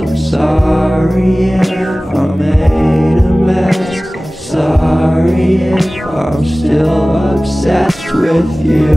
I'm sorry if I made a mess. Sorry if I'm still obsessed with you.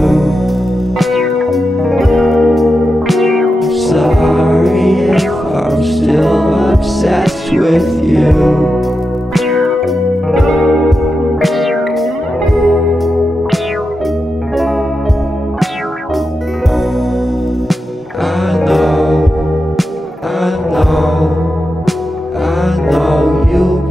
Sorry if I'm still obsessed with you.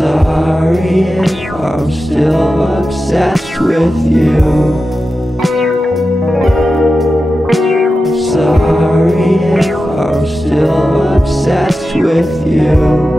Sorry if I'm still obsessed with you. Sorry if I'm still obsessed with you.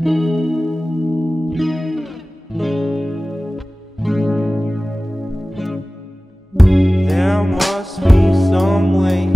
There must be some way